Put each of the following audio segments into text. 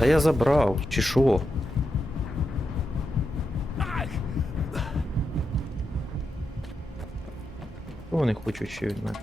Та я забрав, чи що? Що вони хочуть ще від мене?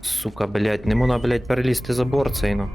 Сука, блядь, не можна, блядь, перелізти забор цей, ну.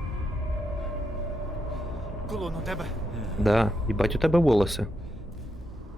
Колон у тебе. Да, їбать, у тебе волоси.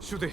Сюди.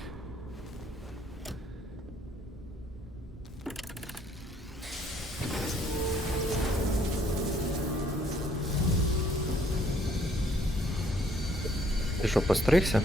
Ти що, постригся?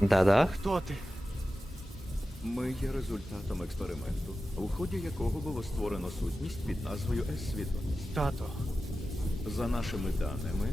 Да-да? Хто ти? Ми є результатом експерименту, у ході якого було створено сутність під назвою С-свідомість. Тато. За нашими даними,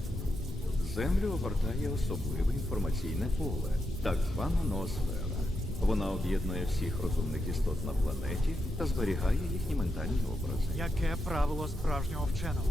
Землю обертає особливе інформаційне поле, так звана ноосфера. Вона об'єднує всіх розумних істот на планеті та зберігає їхні ментальні образи. Яке правило справжнього вченого?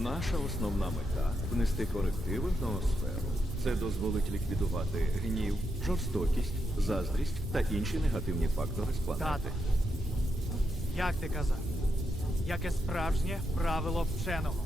Наша основна мета внести корективи в ноосферу. Це дозволить ліквідувати гнів, жорстокість, заздрість та інші негативні фактори з планети. Тати. Як ти казав? Яке справжнє правило вченого?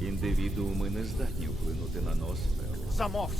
Індивідууми не здатні вплинути на ноосферу, Замовч!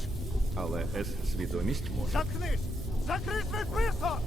але С-свідомість може. Заткнись! Закрий свій писок!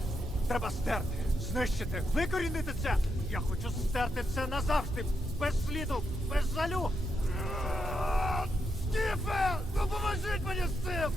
Треба стерти, знищити, викорінити це! Я хочу стерти це назавжди! Без сліду, без жалю! Стіфе! Допоможіть мені з цим!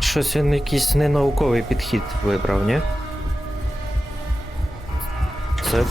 Щось він якийсь ненауковий підхід вибрав, ні? Це.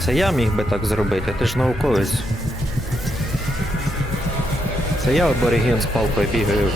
Це я міг би так зробити, ти ж науковець. Це я абориген з палкою бігаю.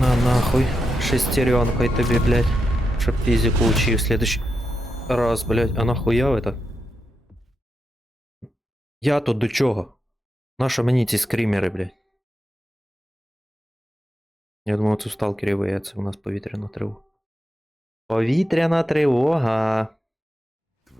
На нахуй. Шестеренкой тобі, блядь. Щоб фізику учив следующий раз, блядь. А нахуя ви так? Я тут до чого? Нащо мені ці скрімери, блядь? Я думав, це в сталкері виявиться, у нас повітряна тривога. Повітряна тривога.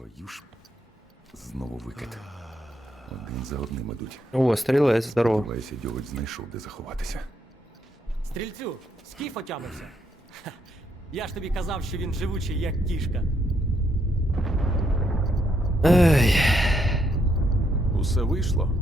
Твою ж знову викид. Один за одним ідуть. О, стрілець, здорово. Сподіваюся, дьоготь знайшов, де заховатися. Стрільцю, скіф отямився. Я ж тобі казав, що він живучий, як кішка. Ей. Усе вийшло.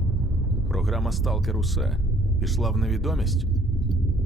Програма Сталкер усе. Пішла в невідомість.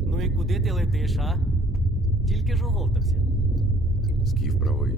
Ну і куди ти летиш, а? Тільки ж оговтався. Скіф правий.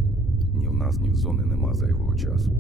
Ні в нас, ні в зони нема зайвого часу.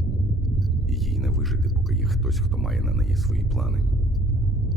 І їй не вижити, поки є хтось, хто має на неї свої плани.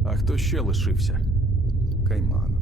А хто ще лишився? Кайманов.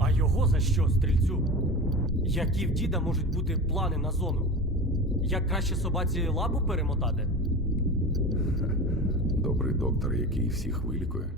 А його за що, стрільцю? Які в діда можуть бути плани на зону? Як краще собаці лапу перемотати? Добрий доктор, який всіх вилікує.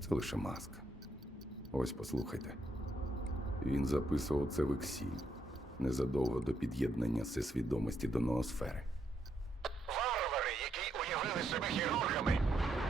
Це лише маска. Ось послухайте. Він записував це в Ексі незадовго до під'єднання всесвідомості до ноосфери. Варвари, які уявили себе хірургами,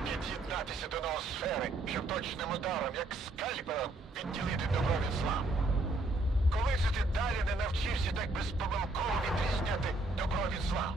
під'єднатися до ноосфери, щоб точним ударом, як скальпелем, відділити добро від зла. Коли це ти далі не навчився так безпомилково відрізняти добро від зла?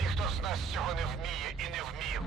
Ніхто з нас цього не вміє і не вмів.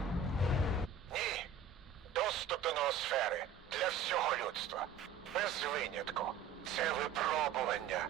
Ні. Доступ до ноосфери для всього людства. Без винятку. Це випробування.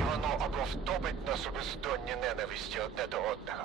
І воно або втопить нас у бездонні ненависті одне до одного,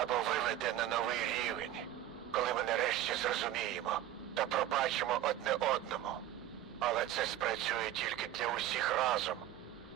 або виведе на новий рівень, коли ми нарешті зрозуміємо та пробачимо одне одному. Але це спрацює тільки для усіх разом,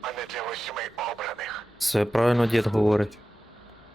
а не для восьми обраних. Все правильно дід говорить.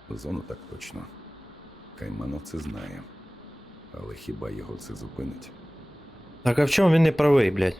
Зону так точно. Кайманов це знає. Але хіба його це зупинить? Так а в чому він не правий, блядь?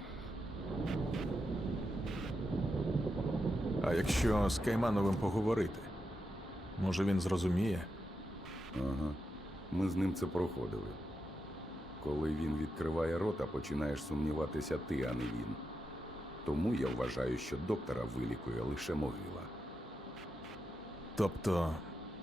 А якщо з Каймановим поговорити? Може він зрозуміє? Ага. Ми з ним це проходили. Коли він відкриває рота, починаєш сумніватися ти, а не він. Тому я вважаю, що доктора вилікує лише могила. Тобто,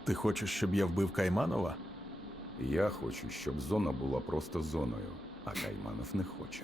ти хочеш, щоб я вбив Кайманова? Я хочу, щоб зона була просто зоною, а Кайманов не хоче.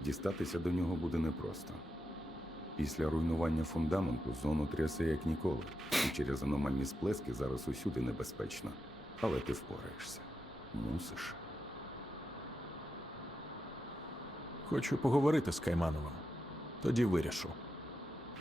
Дістатися до нього буде непросто. Після руйнування фундаменту зону трясе як ніколи, і через аномальні сплески зараз усюди небезпечно. Але ти впораєшся. Мусиш. Хочу поговорити з Каймановим. Тоді вирішу.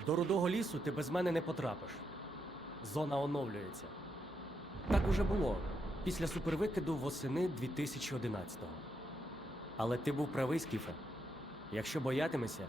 До рудого лісу ти без мене не потрапиш. Зона оновлюється. Так уже було після супервикиду восени 2011-го. Але ти був правий, Скіфе. Якщо боятимешся,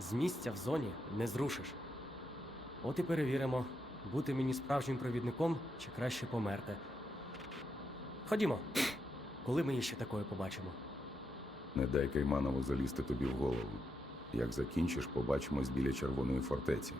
з місця в зоні не зрушиш. От і перевіримо, бути мені справжнім провідником чи краще померти. Ходімо. Коли ми її ще такою побачимо? Не дай Кайманову залізти тобі в голову. Як закінчиш, побачимось біля червоної фортеці.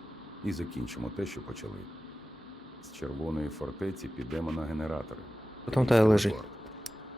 І закінчимо те, що почали. З червоної фортеці підемо на генератори. Потім тебе лежить.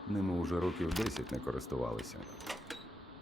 Ними уже років 10 не користувалися.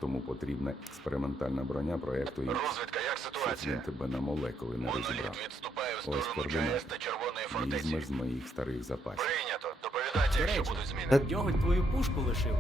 Тому потрібна експериментальна броня проекту Ікс. Розвідка, як ситуація? він тебе на молекули не розібрав. Відступає в Ось сторону. ЧАЕС та Червоної фортеці. Візьмеш з моїх старих запасів. Прийнято. Доповідайте, якщо будуть зміни. Дьоготь твою пушку лишив.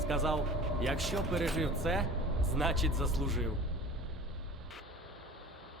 Сказав, якщо пережив це, значить заслужив.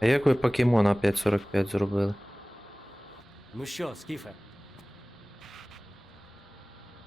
А як ви покемона 5.45 зробили? Ну що, Скіфе,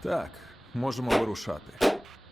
Так, можемо вирушати.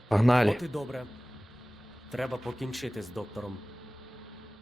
Погнали. от і добре. Треба покінчити з доктором.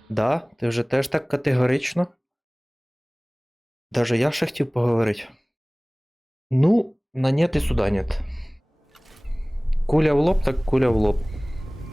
Да? Ти вже теж так категорично? Даже я ще хотів поговорити. Ну, на нет і сюда нет. Куля в лоб, так куля в лоб.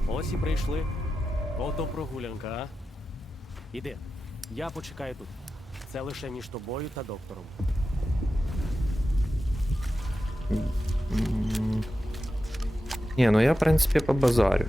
Ось і прийшли. Ото прогулянка, а? Іди. Я почекаю тут. Це лише між тобою та доктором. Не, ну я, в принципі, по базарю.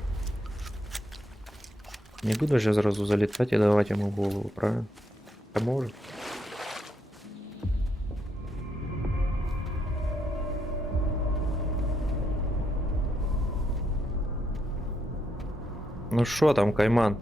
Не буду же зразу залітати і давати йому в голову, правильно? Та можу. Ну що там, Кайман?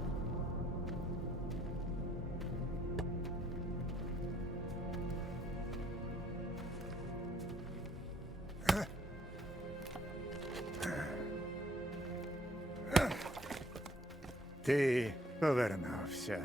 Ти повернувся.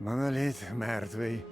Моноліт мертвий,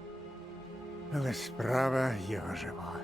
але справа його жива.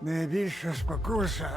Найбільша спокуса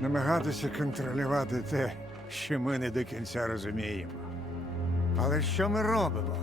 намагатися контролювати те, що ми не до кінця розуміємо. Але що ми робимо,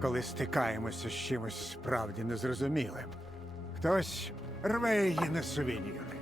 коли стикаємося з чимось справді незрозумілим? Хтось рве її на сувеніри.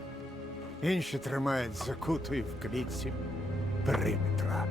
Інші тримають закутою в клітці периметра.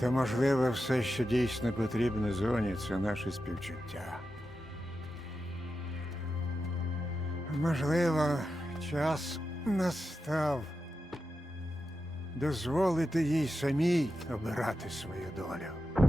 Та, можливо, все, що дійсно потрібно зоні, це наше співчуття. Можливо, час настав дозволити їй самій обирати свою долю.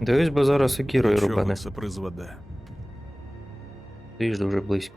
Дивись, бо зараз До чого рубане. це призведе? Ти ж дуже близько.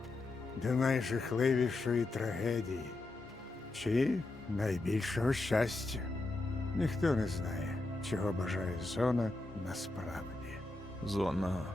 До найжахливішої трагедії чи найбільшого щастя. Ніхто не знає, чого бажає зона насправді. Зона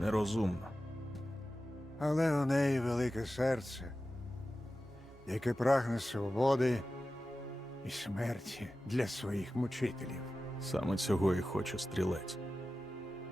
нерозумна. Але у неї велике серце, яке прагне свободи і смерті для своїх мучителів. Саме цього і хоче стрілець.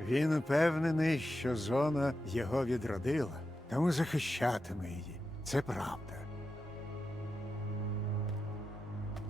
Він упевнений, що зона його відродила, тому захищатиме її. Це правда.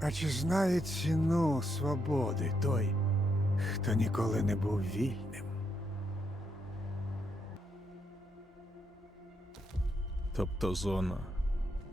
А чи знає ціну свободи той, хто ніколи не був вільним? Тобто зона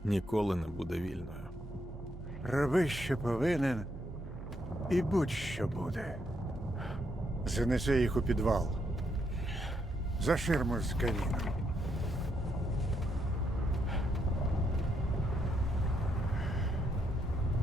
ніколи не буде вільною. Роби, що повинен, і будь-що буде. Занеси їх у підвал. За ширму з каміном.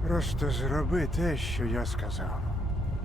Просто зроби те, що я сказав.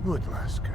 Будь ласка.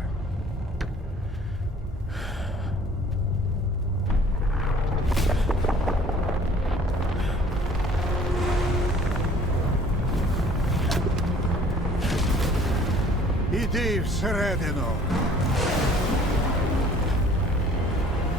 Іди всередину.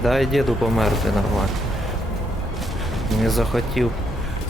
Дай діду померти нормально. Не захотів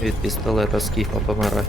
від пістолета скіфа помирати.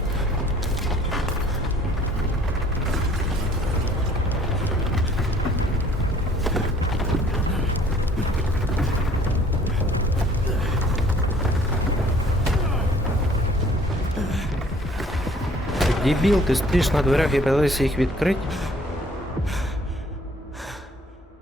Дебіл, ти стоїш на дверях і пытаешься їх відкрити?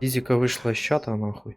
Фізика вийшла з чата нахуй.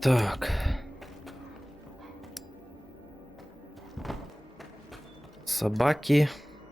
Так. Собаки.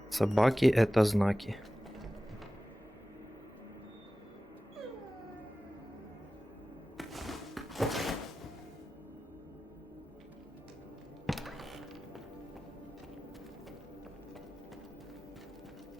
Собаки это знаки.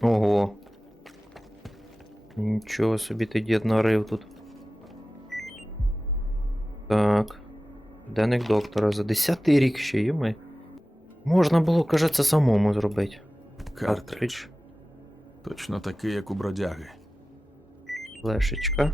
Ого. Нічого собі ти дід нарив тут. Так. Денник доктора за 10 рік ще, йоми. Можна було, кажеться, самому зробити. Картридж. Точно такий, як у бродяги. Флешечка.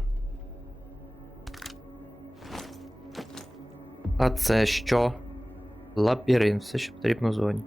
А це що? Лабіринт, все, що потрібно зоні.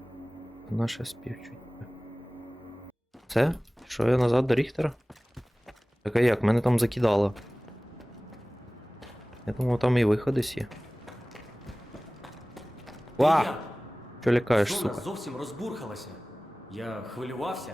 Наше співчуття. Це? Що я назад до Ріхтера? Так а як? Мене там закидало. Я думав, там і виход десь є. Ва! Що лякаєш, Зона сука? зовсім розбурхалася. Я хвилювався,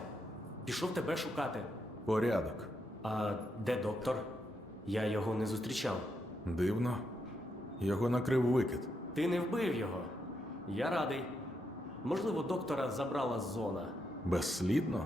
пішов тебе шукати. Порядок. А де доктор? Я його не зустрічав. Дивно. Його накрив викид. Ти не вбив його. Я радий. Можливо, доктора забрала зона. Безслідно?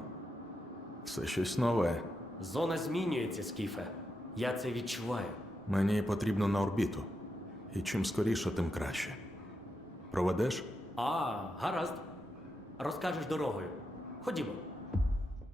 Це щось нове. Зона змінюється, Скіфе. Я це відчуваю. Мені потрібно на орбіту. І чим скоріше, тим краще. Проведеш? А, гаразд. Розкажеш дорогою. Ходімо.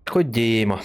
Ходімо.